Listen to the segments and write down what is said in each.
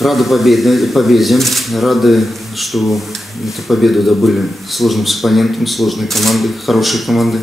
Рады победе, победе, рады, что эту победу добыли сложным с оппонентом, сложной командой, хорошей командой.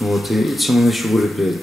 Вот, и, и тем еще более приятно.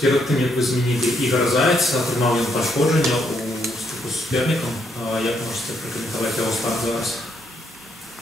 Перед тим, як ви змінили Ігор Зайць, отримав він пошкодження у стику з суперником. А Як можете прокоментувати його стан зараз?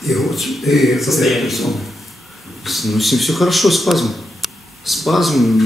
И, и Состояние. С- Ну, с ним все хорошо, спазм. Спазм.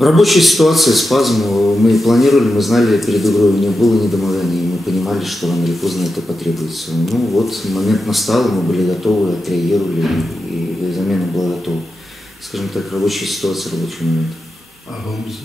э, Рабочая ситуация, спазм. Мы планировали, мы знали, перед игрой у него было недомогание, и мы понимали, что рано или поздно это потребуется. Ну вот, момент настал, мы были готовы, отреагировали, и замена была готова. Скажем так, рабочая ситуация, рабочий момент. а Гомза.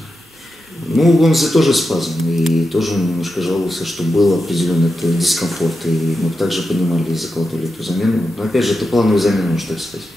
Ну, у Гомза тоже спазм, и тоже он немножко жаловался, что был определенный дискомфорт, и мы также понимали и заколотили эту замену. Но опять же, это плановая замена, можно так сказать.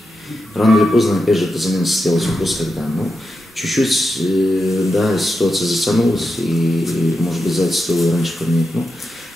Рано или поздно, опять же, эта замена состоялась, вопрос когда. Ну, чуть-чуть, э, да, ситуация затянулась, и, и, может быть, за это стоило раньше поменять. Ну,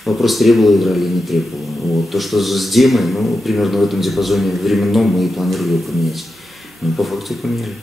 вопрос, требовала игра или не требовала. Вот. То, что с Димой, ну, примерно в этом диапазоне временном мы и планировали его поменять. Ну, по факту и поменяли.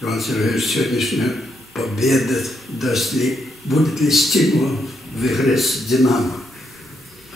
Иван Сергеевич, сегодняшняя победа даст ли, будет ли стимулом в игре с «Динамо»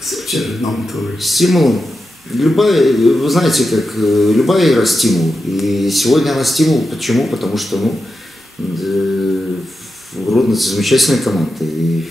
в очередном туре? Стимулом. Любая, вы знаете, как э, любая игра стимул. И сегодня она стимул. Почему? Потому что, ну, э, Гродно это замечательная команда. И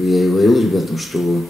я и говорил ребятам, что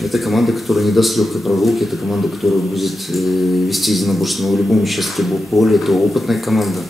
это команда, которая не даст легкой прогулки, это команда, которая будет э, вести единоборство на любом участке поля, это опытная команда.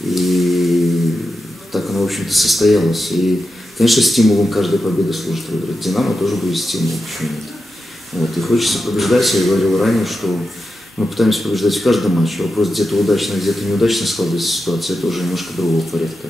И так она, в общем-то, состоялась. И, конечно, стимулом каждая победа служит выиграть. Динамо тоже будет стимулом, почему нет. Вот. И хочется побеждать, я говорил ранее, что мы пытаемся побеждать в каждом матче. Вопрос где-то удачно, где-то неудачно складывается ситуация, это уже немножко другого порядка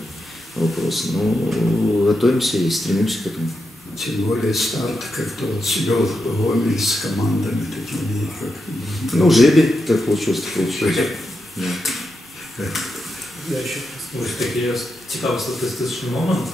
вопрос. Но готовимся и стремимся к этому. Тем более старт как-то вот свел Гомель с командами такими, как... Ну, жеби, как получилось, так получилось. Да. Я ще ось такий цікавий статистичний момент.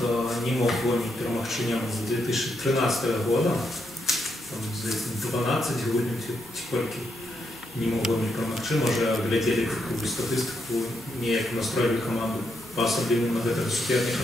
Мог Гомель перемогти Неман з 2013 года Там, здається, 12 грудня тільки не мог Гомель перемогти. Може, глядели таку статистику, ніяк настроїли команду по-особливому на гэтага суперника.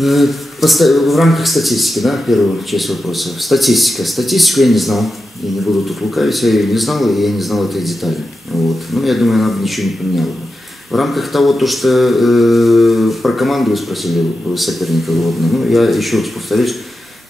Э, поста- В рамках статистики, да, первая часть вопроса. Статистика. Статистику я не знал, и не буду тут лукавить, я ее не знал, и я не знал этой детали. Вот. Ну, я думаю, она бы ничего не поменяла. бы. В рамках того, то, что э, про команду вы спросили у соперника Гродно, ну, я еще раз повторюсь, это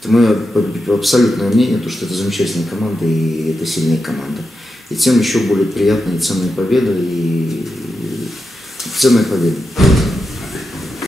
мое абсолютное мнение, то, что это замечательная команда, и это сильная команда. И тем еще более приятная и ценная победа, и ценная победа.